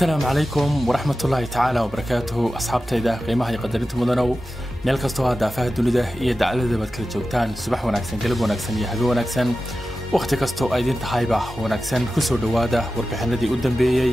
asalaamu calaykum waraxmatullaahi tacaala wabarakaatuhu asxaabtayda qiimaha iyo qadarinta mudanow meel kastoo aa daafaha dunida iyo dacladada baad kala joogtaan subax wanaagsan galab wanaagsan iyo habe wanaagsan. Wakhti kastoo ay idin tahayba wanaagsan ku soo dhowaada warbixinadii u dambeeyey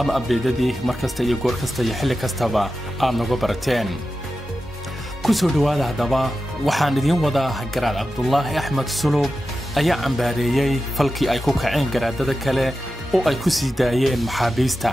ama abdeedadii mar kasta iyo goor kasta iyo xilli kastaba aad noga barateen. Kusoo dhowaada haddaba waxaan idiin wadaa garaad cabdulaahi axmed sulub ayaa cambaareeyey falkii ay ku kaceen garaadada kale oo ay ku sii daayeen maxaabiista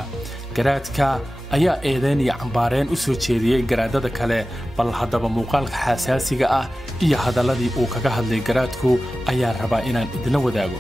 garaadka ayaa eedayn iyo cambaareen u soo jeediyey garaadada kale bal haddaba muuqaalka xasaasiga ah iyo hadalladii uu kaga hadlay garaadku ayaa rabaa inaan idinla wadaago.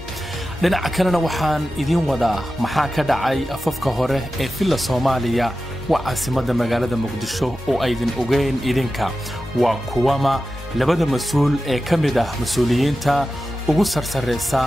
Dhinaca kalena waxaan idiin wadaa maxaa ka dhacay afafka hore ee villa soomaaliya waa caasimadda magaalada muqdisho oo aydin ogeyn idinka. Waa kuwama labada mas'uul ee ka mid ah mas'uuliyiinta ugu sarsarraysa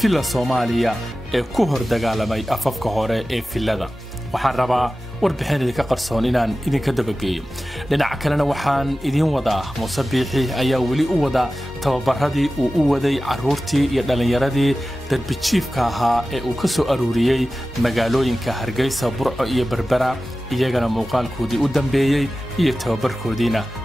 villa soomaaliya ee ku hor dagaalamay afafka hore ee villada waxaan rabaa warbixin idinka qarsoon inaan idinka dabageeyo dhinaca kalena waxaan idiin wadaa. Muuse biixi ayaa weli u wada tababaradii uu u waday carruurtii iyo dhallinyaradii darbijiifka ahaa ee uu ka soo aruuriyey magaalooyinka hargeysa burco iyo berbera iyagana muuqaalkoodii u dambeeyey iyo tababarkoodiina.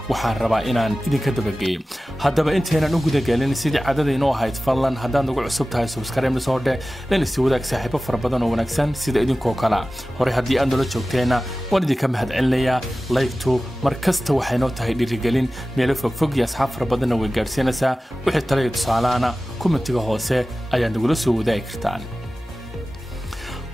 Waxaan rabaa inaan idinka dabageeyo haddaba intaynan u gudagelin sidii cadadaynoo ahayd fadlan haddaad nagu cusub tahay subskaraybna soo dheh lanisi wadaag saaxiibo fara badan oo wanaagsan sida idinkoo kalea hore haddii aad noola joogteenna waan idinka mahadcelinayaa laygtu mar kasta waxay noo tahay dhiirigelin. Meelo fogfog iyo asxaab fara badanna way gaadhsiinaysaa wixii talaya tusaalaana kumentiga hoose ayaad nagula soo wadaagi kartaan.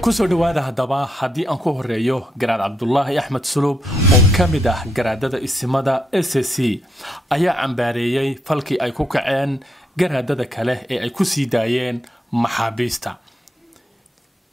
Kusoo dhowaada haddaba haddii aan ku horeeyo garaad cabdulaahi axmed sulub oo ka mid ah garaadada isimada s c ayaa cambaareeyey falkii ay ku kaceen garaadada kale ee ay ku sii daayeen maxaabiista.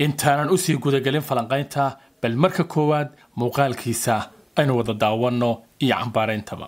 Intaanan u sii gudagelin falanqaynta bal marka koowaad muuqaalkiisa aynu wada daawanno iyo cambaarayntaba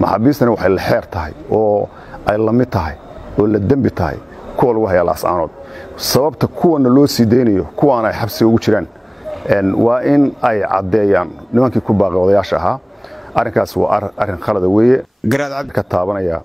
maxaabiistani waxay la xeer tahay oo ay la mid tahay oo la dembi tahay kuwa lagu hayaa laascaanood sababta kuwana loo sii daynayo kuwaan ay xabsiga ugu jiraan waa in ay caddeeyaan. Nimankii ku baaqay odayaasha ahaa arrinkaas waa arrin khalada weeye. Ka taabanaya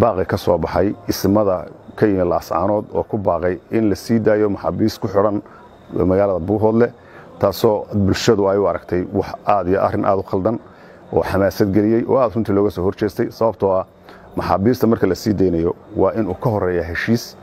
baaqi ka soo baxay ismada ka yimi laascaanood oo ku baaqay in la sii daayo maxaabiis ku xidhan magaalada buuhoodle taasoo bulshadu ay u aragtay wax aad iyo arrin aad u khaldan oo xamaasad geliyey oo aad runtii looga soo horjeestay sababtoo ah maxaabiista marka la sii daynayo waa inuu ka horreeya heshiis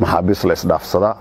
maxaabiis la isdhaafsadaa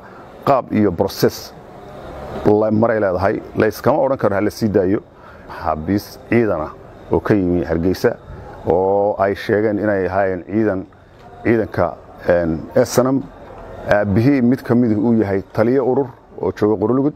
qaab iyo broses maray leedahay layskama odhan karo ha sii daayo maxaabiis ciidana oo ka yimi hargeysa oo ay sheegeen inay ahaayeen ciidan ciidanka esanam aabbihii mid ka midu uu yahay taliyo urur oo jooga qorolugud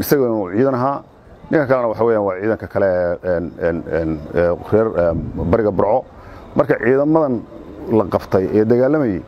isagana ciidan ahaa. Ninka kalena waxa weyaan waa ciidanka kale reer bariga burco. Marka ciidamadan la qaftay ee dagaalamayey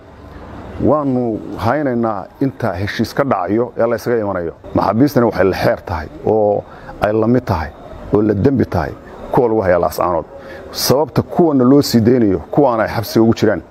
waanu haynaynaa inta heshiis ka dhacayo ee laysaga imanayo. Maxaabiistani waxay la xeer tahay oo ay la mid tahay oo la dembi tahay kuwa lagu hayaa laascaanood. Sababta kuwana loo sii daynayo kuwaan ay xabsiga ugu jiraan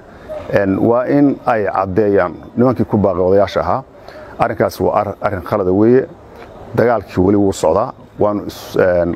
waa in ay caddeeyaan nimankii ku baaqay odayaasha ahaa. Arrinkaas waa arrin khalada weeye. Dagaalkii weli wuu socdaa. Waanu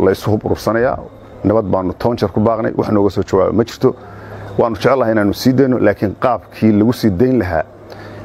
la isu hub urursanayaa nabad baanu toban jeer ku baaqnay. Wax nooga soo jawaaba ma jirto. Waanu jecellahay inaanu sii dayno laakiin qaabkii lagu sii dayn lahaa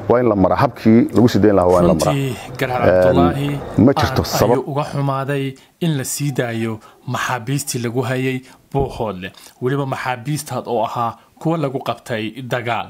waa in la maraa habkii lagu sii dayn lahaa waa in la maraa cabdulaahi ma jirto sabab. uga xumaaday in la sii daayo maxaabiistii lagu hayay buuhoodle weliba maxaabiistaad oo ahaa kuwa lagu qabtay dagaal.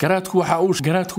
Garaadku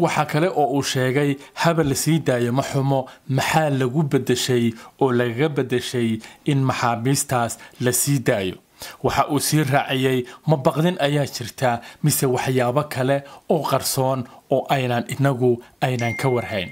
waxaa kale oo uu sheegay haba la sii daayo ma xumo maxaa lagu bedeshay oo lagaga bedeshay in maxaabiistaas la sii daayo? Waxa uu sii raaciyey ma baqdin ayaa jirta mise waxyaabo kale oo qarsoon oo aynan inagu aynan ka warhayn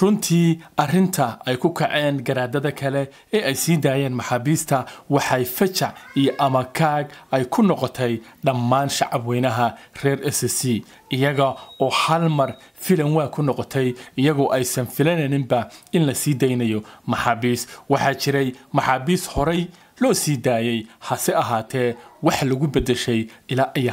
runtii arrinta ay ku kaceen garaadada kale ee ay sii daayeen maxaabiista waxay fajac iyo amakaag ay ku noqotay dhammaan shacabweynaha reer s c iyaga oo hal mar filan waa ku noqotay iyagoo aysan filanayninba in la sii daynayo maxaabiis. Waxaa jiray maxaabiis horay loo sii daayey hase ahaatee wax lagu bedeshay ilaa iyo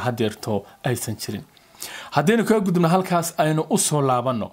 hadeerto aysan jirin. Haddaynu kaga gudubno halkaas aynu u soo laabanno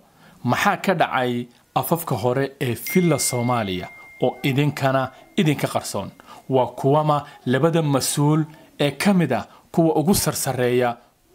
maxaa ka dhacay afafka hore ee villa soomaaliya oo idinkana idinka qarsoon? Waa kuwama labada mas'uul ee ka mid ah kuwa ugu sarsareeya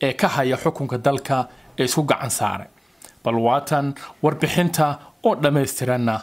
ee ka haya xukunka dalka ee isku gacan saaray bal waatan warbixinta oo dhammaystiranna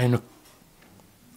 aynu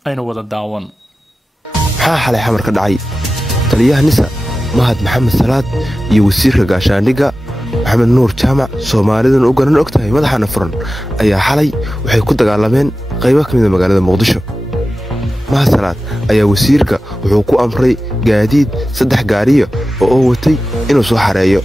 aynu wada daawan. Maxaa xalay xamar ka dhacay. Taliyaha nisa mahad maxamed salaad iyo wasiirka gaashaandhigga maxamed nuur jaamac soomaaliduna u garan og tahay madaxaana furan ayaa xalay waxay ku dagaalameen qaybo ka mida magaalada muqdisho. Mahad salaad ayaa wasiirka wuxuu ku amray gaadiid saddex gaariya oo oo watay inuu soo xareeyo.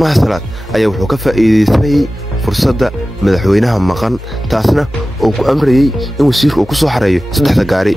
Mahad salaad ayaa wuxuu ka faa'iidaysanayey fursadda madaxweynaha maqan taasna uu ku amrayey in wasiirka uu ku soo xareeyo saddexda gaari.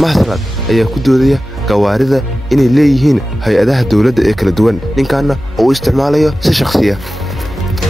Mahasalaad ayaa ku doodaya gawaarida inay leeyihiin hay'adaha dawladda ee kala duwan. Ninkaanna oo u isticmaalayo si shakhsiya.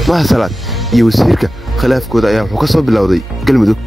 Mahasalaad iyo wasiirka khilaafkooda ayaa wuxuu ka soo bilowday galmudug.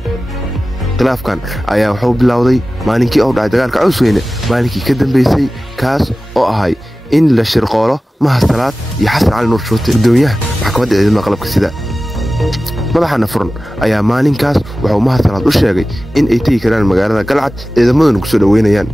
Khilaafkan ayaa wuxuu bilowday maalinkii ou dhacay dagaalka cawsweyne maalinkii ka dambaysay kaas oo ahay in la shirqoolo. Mahasalaad iyo xasan cali nuur shuute gudoomiyaha maxkamadda ciidamada qalabka sida. Madaxana furan ayaa maalinkaas wuxuu mahasalaad u sheegay in ay tegi karaan magaalada galcad ciidamaduna ku soo dhoweynayaan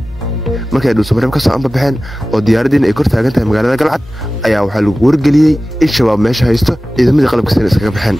markii ay dhuusamareeb ka soo ambabaxeen oo diyaaraddiina ay kor taagan tahay magaalada galcad ayaa waxaa lagu wargeliyey in shabaab meesha haysto ciidamadii qalabka sina iskaga baxeen.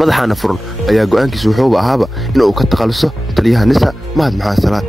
Madaxaana furan ayaa go'aankiisu wuxuuba ahaaba inuu ka takhalluso taliyaha nisa mahad maxamed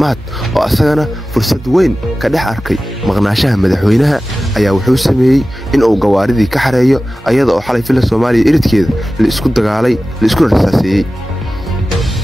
mahad oo asagana fursad weyn ka dhex arkay maqnaashaha madaxweynaha ayaa wuxuu sameeyey in uu gawaaridii ka xareeyo ayada oo xalay filla soomaaliya iridkeeda la isku dagaalay la iskuna rasaaseeyey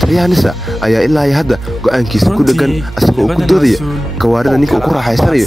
taliyaha nisa ayaa ilaa iyo hadda go'aankiisa ku dheggan asagoo uu ku doodaya gawaarida ninka uu ku raaxaysanayo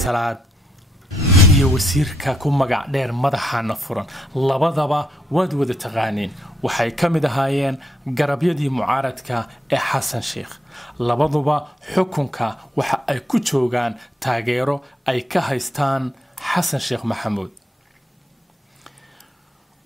iyo wasiirka ku magac dheer madaxaana furan. Labadaba waad wada taqaaniin. Waxay ka mid ahaayeen garabyadii mucaaradka ee xasan sheikh. Labaduba xukunka waxa ay ku joogaan taageero ay ka haystaan xasan sheekh maxamuud.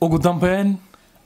Ugu dambeyn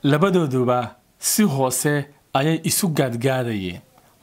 labadooduba si hoose ayay isu gaadgaadayeen.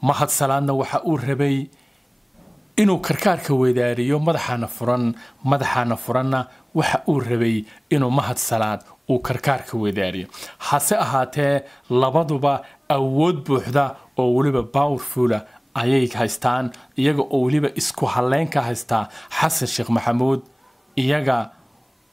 Mahad salaadna waxa uu rabay inuu karkaarka weydaariyo madaxaana furan madaxaana furanna waxa uu rabay inuu mahad salaad uu karkaarka weydaariyo hase ahaatee labaduba awood buuxda oo weliba powerfula ayay haystaan iyaga oo weliba isku halleyn ka haystaa xasan sheekh maxamuud iyaga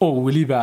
oo weliba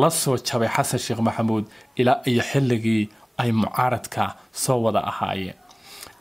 la soo jabay xasan sheekh maxamuud ilaa iyo xilligii ay mucaaradka soo wada ahaayeen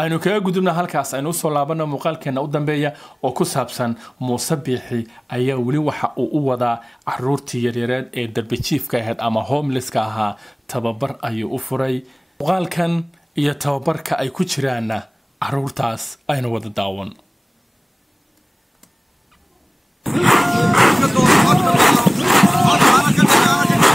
aynu kaga gudubna halkaas aynu u soo laabano muuqaalkeena u dambeeya oo ku saabsan muuse biixi ayaa weli waxa uu u wadaa caruurtii yaryareed ee darbijiifka ahayd ama homelesska ahaa tababar ayuu u furay. Muuqaalkan iyo tababarka ay ku jiraanna caruurtaas aynu wada daawan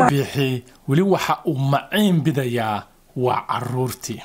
muuse biixi weli waxa uu maciin bidayaa waa caruurtii.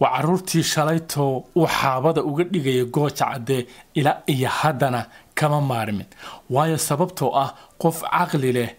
Waa caruurtii shalayto uu xaabada uga dhigaya gooja cadde ilaa iyo haddana kama maarmin. Waayo sababtoo ah qof caqli leh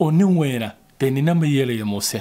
oo nin weyna dee nina ma yeelayo muuse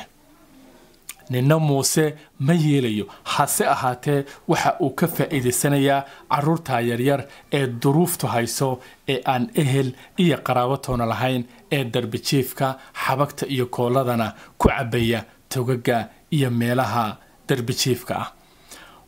nina muuse ma yeelayo. Hase ahaatee waxa uu ka faa'iidaysanayaa carruurta yaryar ee duruuftu hayso ee aan ehel iyo qaraabatoona lahayn ee darbijiifka xabagta iyo kooladana ku cabaya togaga iyo meelaha darbijiifka ah.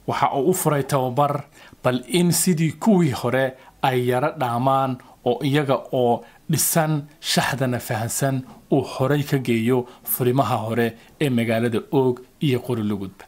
Waxa uu u furay tababar bal in sidii kuwii hore ay yaro dhaamaan oo iyaga oo dhisan shaxdana fahansan uu horay ka geeyo furimaha hore ee magaalada oog iyo qorilugudba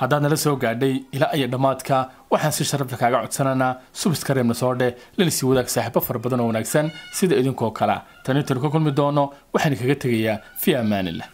haddaad nala soo gaadhay ilaa iyo dhammaadka waxaan si sharafta kaaga codsananaa subiskareebna soo dheh lana sii wadaag saaxiibo fara badan oo wanaagsan sida idinkoo kale. Tani tanu ka kulmi doono waxaan kaga tegayaa fii ammaanillah